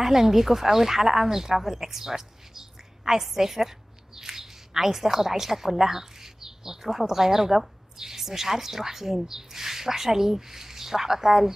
أهلا بيكم في أول حلقة من Travel Expert عايز تسافر؟ عايز تاخد عيلتك كلها وتروحوا تغيروا جو؟ بس مش عارف تروح فين. تروح شاليه تروح أوتيل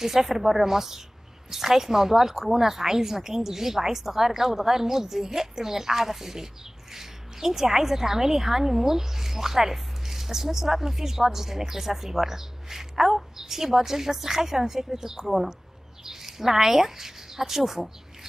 تسافر بره مصر. بس خايف موضوع الكورونا فعايز مكان جديد وعايز تغير جو وتغير mood. زهقت من القعدة في البيت. انت عايزة تعملي honeymoon مختلف بس في نفس الوقت مفيش budget إنك تسافري بره أو في budget بس خايفة من فكرة الكورونا. معايا؟ هتشوفوا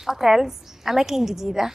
hotels أماكن جديدة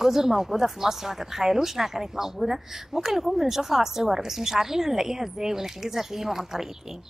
جزر موجودة في مصر ما تتخيلوش إنها كانت موجودة. ممكن نكون بنشوفها على الصور بس مش عارفين هنلاقيها إزاي ونحجزها فين وعن طريقه إيه.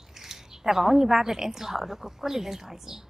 تابعوني بعد ال intro هقول لكم كل اللي أنتوا عايزينه.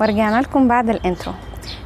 ورجعنا لكم بعد ال intro.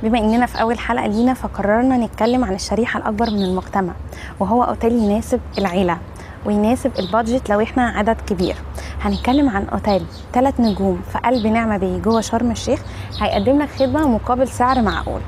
بما إننا في أول حلقة لينا فقررنا نتكلم عن الشريحة الأكبر من المجتمع وهو أوتيل يناسب العيلة. ويناسب ال budget لو إحنا عدد كبير. هنتكلم عن أوتيل ثلاث نجوم في قلب نعمة بي جوه شرم الشيخ هيقدم لك خدمة مقابل سعر معقول.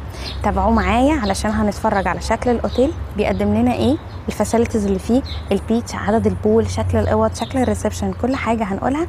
تابعوه معايا علشان هنتفرج على شكل الأوتيل. بيقدم لنا إيه؟ ال facilities اللي فيه ال beach عدد ال pool شكل الأوض شكل ال reception كل حاجة هنقولها.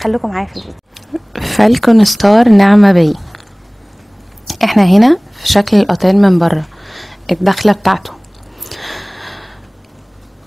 خليكم معايا في الفيديو. فالكون ستار نعمة بي إحنا هنا في شكل الأوتيل من بره. الدخلة بتاعته.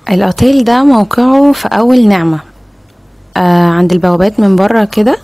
الأوتيل ده موقعه في أول نعمة آه عند البوابات من بره كده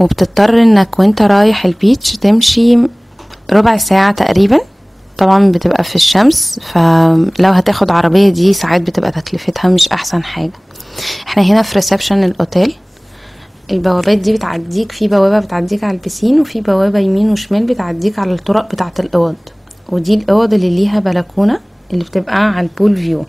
وبتضطر إنك وأنت رايح ال beach تمشي ربع ساعة تقريبا. طبعا بتبقى في الشمس فلو هتاخد عربية دي ساعات بتبقى تكلفتها مش أحسن حاجة. إحنا هنا في reception الأوتيل. البوابات دي بتعديك في بوابة بتعديك على البسين وفي بوابة يمين وشمال بتعديك على الطرق بتاعة الأوض. ودي الأوض اللي ليها بلكونة اللي بتبقى على ال pool view.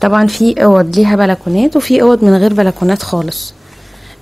طبعا في أوض ليها بلكونات وفي أوض من غير بلكونات خالص.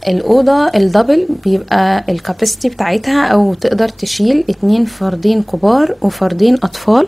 الأوضة ال double بيبقى ال capacity بتاعتها أو تقدر تشيل اتنين فردين كبار وفردين أطفال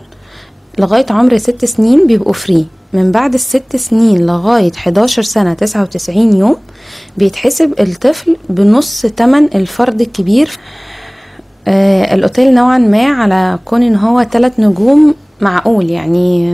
لغاية عمر ست سنين بيبقوا free من بعد الست سنين لغاية 11 سنة 99 يوم بيتحسب الطفل بنص تمن الفرد الكبير. آه الأوتيل نوعا ما على كون إن هو تلات نجوم معقول يعني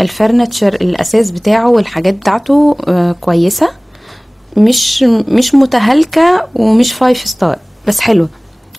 ال furniture الأثاث بتاعه والحاجات بتاعته كويسة مش مش متهالكة ومش five star بس حلوة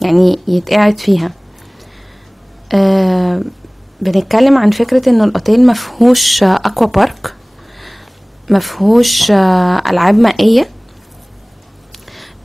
يعني يتقعد فيها. أه بنتكلم عن فكرة ان الأوتيل مفهوش aqua park مفهوش ألعاب مائية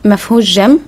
مفهوش جيم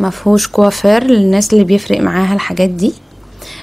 مفهوش كوافير للناس اللي بيفرق معاها الحاجات دي.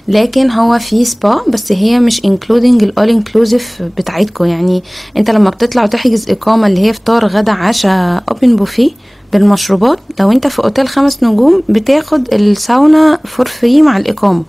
لكن هو في سبا بس هي مش including ال all inclusive بتاعتكم يعني انت لما بتطلع وتحجز إقامة اللي هي فطار غدا عشاء open buffet بالمشروبات لو انت في أوتيل خمس نجوم بتاخد الساونا for free مع الإقامة.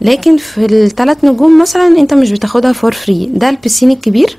لكن في الثلاث نجوم مثلا انت مش بتاخدها for free ده البسين الكبير.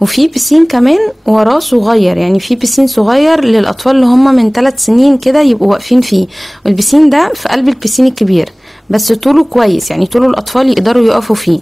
وفي بسين كمان وراه صغير. يعني في بسين صغير للأطفال اللي هم من ثلاث سنين كده يبقوا واقفين فيه. والبسين ده في قلب البسين الكبير. بس طوله كويس يعني طوله الأطفال يقدروا يقفوا فيه.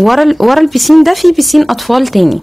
ورا ورا البسين ده في بسين أطفال تاني.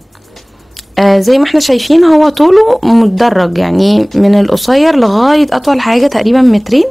آه زي ما إحنا شايفين هو طوله متدرج يعني من القصير لغاية أطول حاجة تقريبا مترين.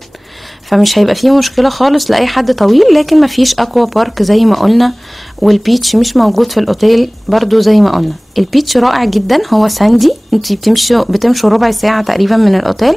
فمش هيبقى فيه مشكلة خالص لأي حد طويل لكن مفيش aqua park زي ما قلنا وال beach مش موجود في الأوتيل برضو زي ما قلنا. ال beach رائع جدا هو sandy انت بتمشوا بتمشوا ربع ساعة تقريبا من الأوتيل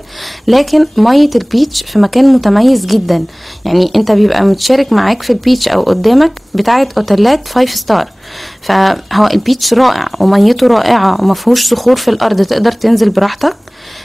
لكن مية ال beach في مكان متميز جدا. يعني انت بيبقى متشارك معاك في ال beach أو قدامك بتاعة أوتيلات five star فهو ال beach رائع وميته رائعة ومفهوش صخور في الأرض تقدر تنزل براحتك.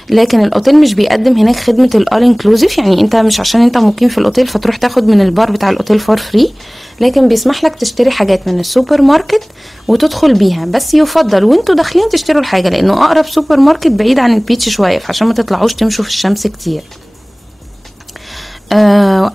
لكن الأوتيل مش بيقدم هناك خدمة ال all inclusive يعني أنت مش عشان أنت مقيم في الأوتيل فتروح تاخد من البار بتاع الأوتيل for free لكن بيسمح لك تشتري حاجات من السوبر ماركت وتدخل بيها. بس يفضل وأنتوا داخلين تشتروا الحاجة لأنه أقرب سوبر ماركت بعيد عن ال beach شوية عشان ما تطلعوش تمشوا في الشمس كتير.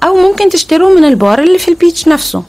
أو ممكن تشتروا من البار اللي في ال beach نفسه.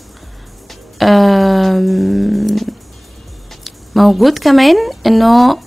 موجود كمان إنه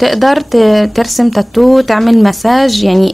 تقدر ترسم تاتو تعمل مساج يعني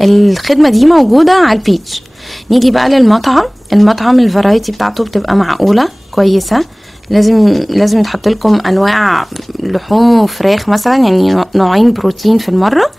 الخدمة دي موجودة على البيتش نيجي بقى للمطعم. المطعم الفرايتي بتاعته بتبقى معقولة كويسة. لازم لازم يتحط لكم أنواع لحوم وفراخ مثلا يعني نوعين بروتين في المرة.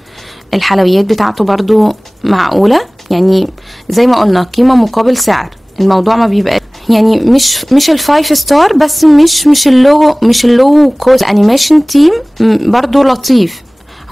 الحلويات بتاعته برضو معقولة. يعني زي ما قلنا قيمة مقابل سعر. الموضوع ما بيبقى يعني مش مش ال five star بس مش مش ال low مش ال low cost ال animation team برضو لطيف.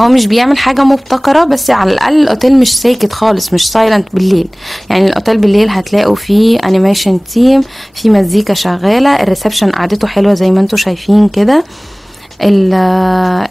هو مش بيعمل حاجة مبتكرة بس على الأقل الأوتيل مش ساكت خالص مش silent بالليل. يعني الأوتيل بالليل هتلاقوا فيه animation team في مزيكا شغالة ال reception قعدته حلوة زي ما أنتوا شايفين كده.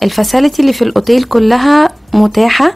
ال facility اللي في الأوتيل كلها متاحة.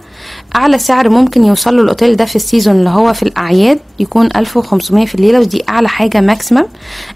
أعلى سعر ممكن يوصل له الأوتيل ده في ال season اللي هو في الأعياد يكون 1500 في الليلة ودي أعلى حاجة maximum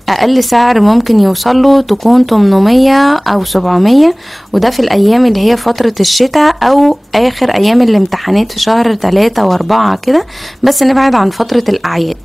أقل سعر ممكن يوصل له تكون 800 أو 700 وده في الأيام اللي هي فترة الشتاء أو آخر أيام الامتحانات في شهر 3 و4 كده. بس نبعد عن فترة الأعياد.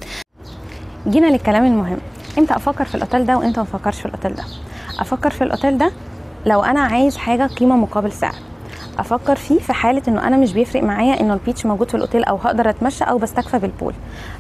جينا للكلام المهم. إمتى أفكر في الأوتيل ده وامتى ما افكرش في الأوتيل ده. أفكر في الأوتيل ده لو أنا عايز حاجة قيمة مقابل سعر. أفكر فيه في حاله انه أنا مش بيفرق معايا انه ال beach موجود في الاوتيل أو هقدر اتمشى أو بستكفى بال pool.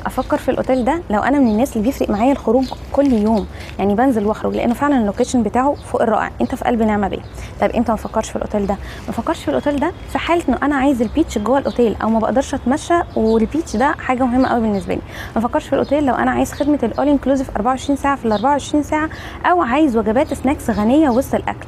أفكر في الاوتيل ده لو أنا من الناس اللي بيفرق معايا الخروج كل يوم يعني بنزل واخرج لأنه فعلا ال location بتاعه فوق الرائع. انت في قلب نعمة بيه. طيب إمتى ما افكرش في الاوتيل ده؟ ما افكرش في الاوتيل ده في حالة انه أنا عايز ال beach جوه الاوتيل أو ما بقدرش اتمشى وال beach ده حاجة مهمة قوي بالنسبة لي. ما افكرش في الاوتيل لو أنا عايز خدمة ال all inclusive 24 ساعة في ال 24 ساعة أو عايز وجبات snacks غنية وسط الأكل.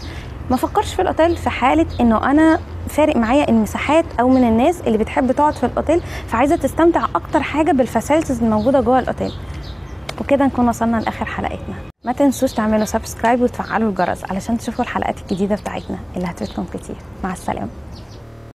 ما فكرش في الاوتيل في حالة انه أنا فارق معايا المساحات أو من الناس اللي بتحب تقعد في الأوتيل فعايزة تستمتع أكتر حاجة بال facilities الموجودة جوه الأوتيل. وكده نكون وصلنا لآخر حلقتنا. ما تنسوش تعملوا subscribe وتفعلوا الجرس علشان تشوفوا الحلقات الجديدة بتاعتنا اللي هتفيدكم كتير. مع السلامة.